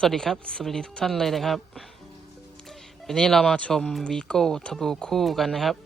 สวัสดีครับ สวัสดีทุกท่านเลยนะครับ วันนี้เรามาชม Vigo Turbo คู่กันนะครับ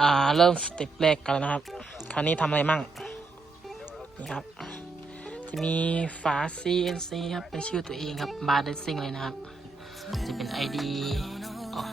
อ่า เริ่มสเต็ปแรกกันแล้วนะครับ คราวนี้ทำอะไรมั่ง นี่ครับ จะมีฝา CNC ครับ เป็นชื่อตัวเองครับ บาร์เดซิ่งเลยนะครับ จะเป็น ID ออก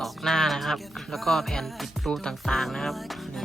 ออกหน้านะครับ แล้วก็แผ่นปิดรูต่างๆนะครับนี่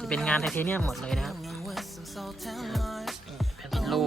จะเป็นงานไทเทเนียมหมดเลยนะครับ แผ่นปิดรู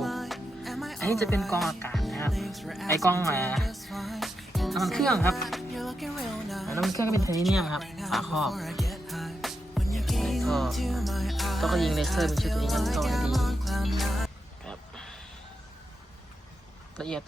นนี้จะเป็นกองอากาศนะครับ ไอกองแหวนน้ำมันเครื่องครับน้ำมันเครื่องก็เป็นไทเทเนียมครับฝาครอบท่อท่อก็ยิงเลเซอร์เป็นชื่อตัวเองครับท่อดีครับละเอียด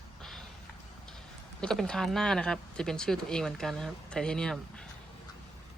นี่ก็เป็นคานหน้านะครับ จะเป็นชื่อตัวเองเหมือนกันนะครับไทเทเนียม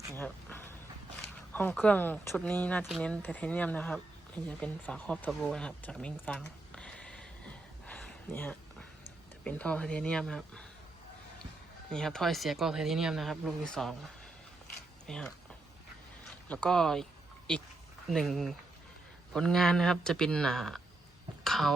นะครับห้องเครื่องชุดนี้น่าจะเน้นไทเทเนียมนะครับนี่จะเป็นฝาครอบเทอร์โบนะครับ จากมิงฟัง นี่ฮะจะเป็นท่อไทเทเนียมครับ นี่ครับท่อไอเสียก็ไทเทเนียมนะครับลูกที่สองนี่ครับแล้วก็อีกหนึ่งผลงานนะครับจะเป็นอ่าเขา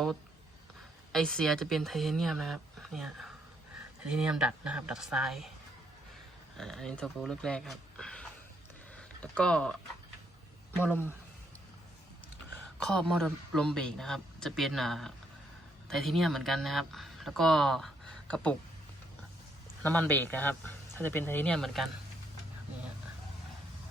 ไอเสียจะเป็นไทเทเนียมนะครับเนี่ยไทเทเนียมดัดนะครับ ดัดทรายอันนี้ตัวโปรลูกแรกครับ แล้วก็มอลมครอบมอลมเบรกนะครับ จะเป็นอ่า ไทเทเนียมเหมือนกันนะครับ แล้วก็กระปุกน้ำมันเบรกนะครับ ถ้าจะเป็นไทเทเนียมเหมือนกันนี่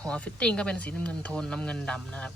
หัวฟิตติ้งก็เป็นสีน้ำเงินโทนน้ำเงินดำนะครับ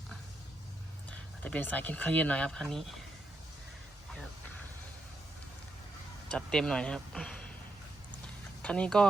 จะเป็นสายเคลียนๆหน่อยครับคันนี้จัดเต็มหน่อยนะครับ คันนี้ก็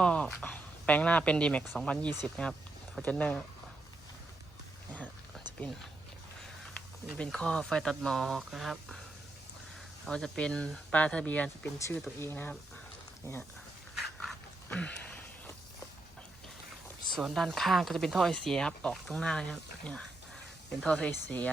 แปลงหน้าเป็น D-Max 2020 นะครับ Fortuner นะฮะจะเป็นจะเป็นข้อไฟตัดหมอกนะครับ เราจะเป็นป้ายทะเบียนจะเป็นชื่อตัวเองนะครับนี่ฮะส่วนด้านข้างก็จะเป็นท่อไอเสียครับออกตรงหน้าเลยครับเนี่ยเป็นท่อไอเสีย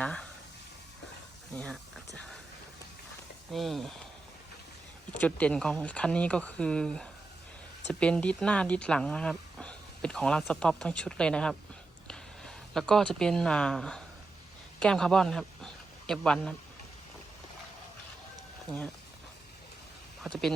นี่ฮะนี่อีกจุดเด่นของคันนี้ก็คือ จะเป็นดิสหน้าดิสหลังนะครับ เป็นของรันสต็อปทั้งชุดเลยนะครับ แล้วก็จะเป็นแก้มคาร์บอนครับ F1 ครับ นี่ยก็จะเป็น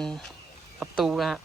ประตูนะ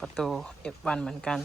ประตู F1 เหมือนกัน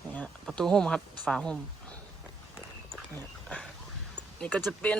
เนี่ยฮะประตูหุ้มครับ ฝาหุ้ม นี่ก็จะเป็น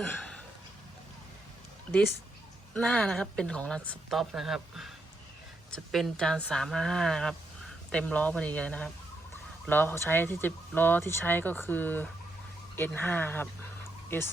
ดิสหน้านะครับ เป็นของรันสต็อปนะครับ จะเป็นจานสามห้าห้าครับ เต็มล้อพอดีเลยนะครับ ล้อเขาใช้ที่จะล้อที่ใช้ก็คือ N5 ครับ S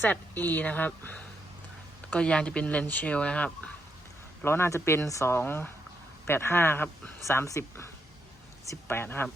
ZE นะครับ ก็ยางจะเป็นเลนเชลนะครับล้อหน้าจะเป็นสองแปดห้าครับสามสิบสิบแปดนะครับ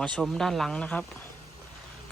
มาชมด้านหลังนะครับ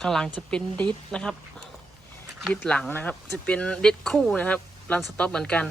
ข้างหลังจะเป็นดิสนะครับ ดิสหลังนะครับ จะเป็นดิสคู่นะครับรันสต็อปเหมือนกัน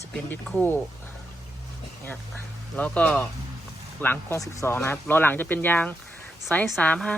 จะเป็นดิสคู่เนี่ยแล้วก็หลังโค้งสิบสองนะครับล้อหลังจะเป็นยางไซส์สามห้า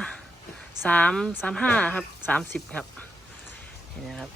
สามสามห้าครับสามสิบครับนี่นะครับ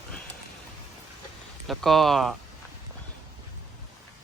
แล้วก็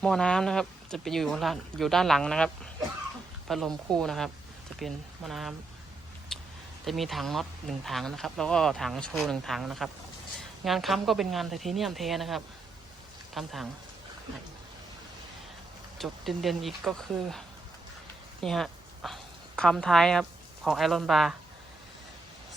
หม้อน้ำนะครับ จะไปอยู่ด้านอยู่ด้านหลังนะครับพัดลมคู่นะครับ จะเป็นหม้อน้ำจะมีถังน็อตหนึ่งถังนะครับ แล้วก็ถังโชว์หนึ่งถังนะครับ งานค้ำก็เป็นงานไทเทเนียมแท้นะครับค้ำถังจุดเด่นๆอีกก็คือ นี่ฮะคำท้ายครับ ของไอรอนบาร์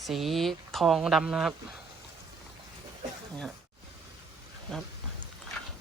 สีทองดำนะครับนี่ยนะครับ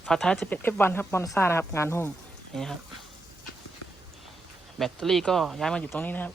ฝาท้ายจะเป็น F1 ครับมอนซ่านะครับ งานหุ้มนี่ครับ แบตเตอรี่ก็ย้ายมาอยู่ตรงนี้นะครับ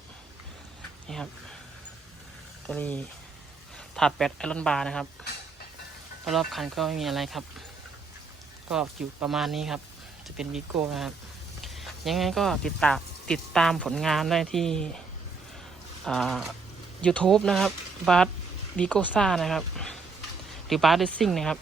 นี่ครับแบตเตอรี่ถาดแบตไอรอนบาร์นะครับรอบคันก็ไม่มีอะไรครับ ก็อยู่ประมาณนี้ครับ จะเป็นวิโก้นะครับ ยังไงก็ติดตามติดตามผลงานได้ที่อ่า YouTube นะครับบาร์ดบีโกซ่านะครับ หรือบาร์เดซิ่งนะครับ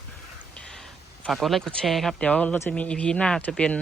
ฝากกดไลค์กดแชร์ครับ เดี๋ยวเราจะมี EP หน้าจะเป็น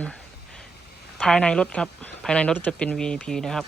ภายในรถครับ ภายในรถจะเป็น VIP นะครับ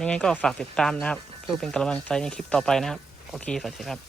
ยังไงก็ฝากติดตามนะครับ เพื่อเป็นกำลังใจในคลิปต่อไปนะครับ โอเค สวัสดีครับ